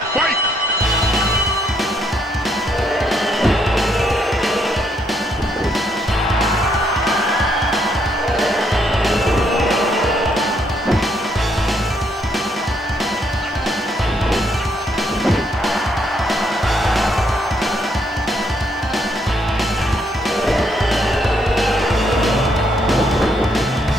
Fight!